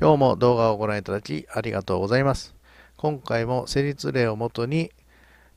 今日も動画をご覧いただきありがとうございます。今回も施術例をもとに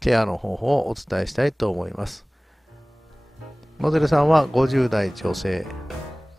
ケアの方法をお伝えしたいと思います。モデルさんは50代女性、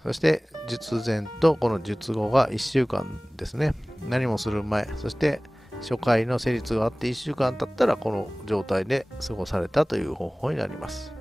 そして術前とこの術後が1週間ですね。何もする前、そして初回の施術があって1週間経ったらこの状態で過ごされたという方法になります。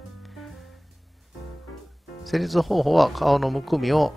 施術方法は顔のむくみを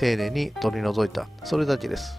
丁寧に取り除いた。それだけです。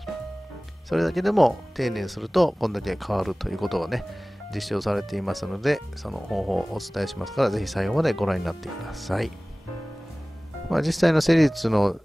それだけでも丁寧にするとこんだけ変わるということがね、実証されていますので、その方法をお伝えしますから、ぜひ最後までご覧になってください。まあ、実際の施術の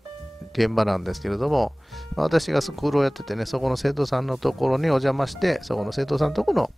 現場なんですけれども、私がスクールをやっててね、そこの生徒さんのところにお邪魔して、そこの生徒さんのところの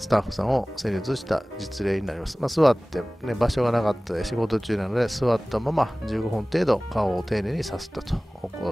スタッフさんを成立した実例になります。まあ、座って、ね、場所がなかったで仕事中なので座ったまま15分程度顔を丁寧にさすったと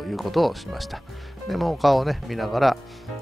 いうことをしました。でもう顔をね見ながら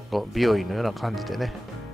こう美容院のような感じでね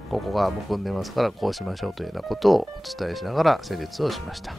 ここがむくんでますからこうしましょうというようなことをお伝えしながら施術をしました。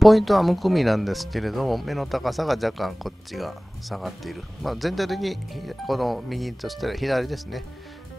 ポイントはむくみなんですけれども目の高さが若干こっちが下がっている。まあ、全体的にこの右としたら左ですね。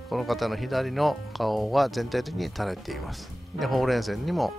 この方の左の顔は全体的に垂れています。で、ほうれん線にも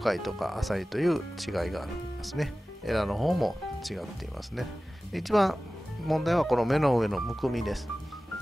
深いとか浅いという違いがありますね。エラの方も違っていますね。一番問題はこの目の上のむくみです。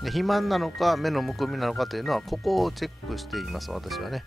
で肥満なのか目のむくみなのかというのはここをチェックしています私はね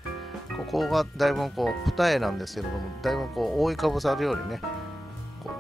ここがだいぶこう二重なんですけれどもだいぶこう覆いかぶさるようにね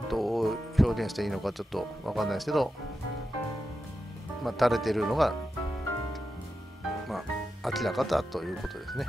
どう表現していいのかちょっとわかんないですけどまあ垂れてるのが明らかだということですね。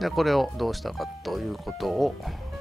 でこれをどうしたかということを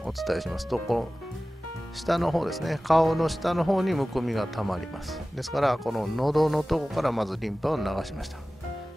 お伝えしますとこの下の方ですね。顔の下の方にむくみがたまります。ですからこの喉のとこからまずリンパを流しました。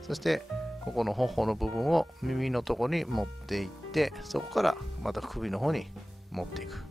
そしてここの頬の部分を耳のとこに持っていってそこからまた首の方に持っていく。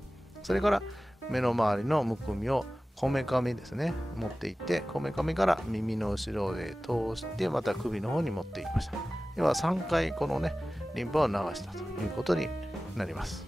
それから目の周りのむくみをこめかみですね。持っていってこめかみから耳の後ろへ通してまた首の方に持っていきました。では3回このねリンパを流したということになります。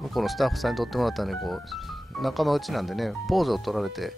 向こうのスタッフさんにとってもらったねこう仲間内なんでねポーズを取られて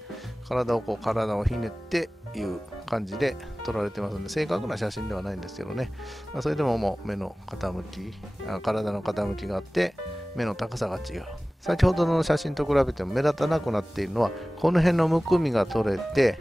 体をこう体をひねっていう感じで撮られてますので正確な写真ではないんですけどね、まあ、それでももう目の傾き体の傾きがあって目の高さが違う。先ほどの写真と比べても目立たなくなっているのはこの辺のむくみが取れて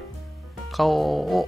顔を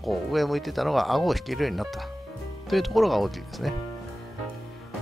こう上向いてたのが顎を引けるようになった。というところが大きいですね。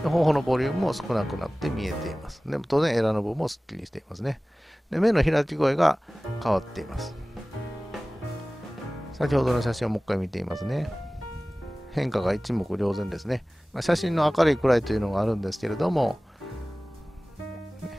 頬のボリュームも少なくなって見えています。でも当然エラの部分もすっきりしていますね。で目の開き声が変わっています。先ほどの写真をもう一回見ていますね。変化が一目瞭然ですね、まあ、写真の明るいくらいというのがあるんですけれども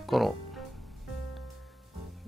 この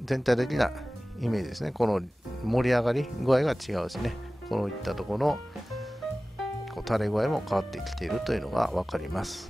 全体的なイメージですね。この盛り上がり具合が違うしね。このいったところのこう垂れ具合も変わってきているというのが分かります。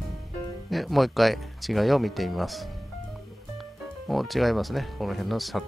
でもう一回違いを見てみます。もう違いますね。この辺のシャ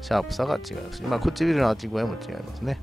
ープさが違うし、まあ、唇の開き具合も違いますね。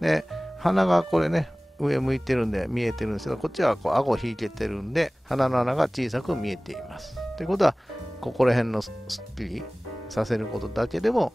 で鼻がこれね上向いてるんで見えてるんですけどこっちはこう顎を引いててるんで鼻の穴が小さく見えています。ということはここら辺のスッキリさせることだけでも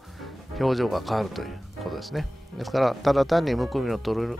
表情が変わるということですね。ですから、ただ単にむくみの取れる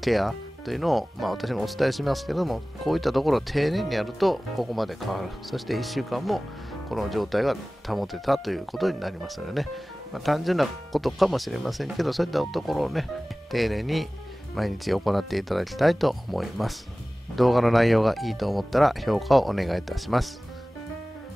ケアというのを、まあ、私もお伝えしますけども、こういったところを丁寧にやると、ここまで変わる。そして1週間もこの状態が保てたということになりますのでね、まあ、単純なことかもしれませんけど、そういったところをね、丁寧に毎日行っていただきたいと思います。動画の内容がいいと思ったら評価をお願いいたします。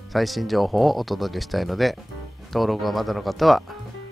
最新情報をお届けしたいので、登録がまだの方は、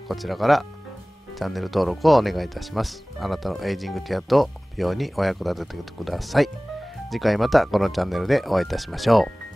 こちらからチャンネル登録をお願いいたします。あなたのエイジングケアと美容にお役立ててください。次回またこのチャンネルでお会いいたしましょう。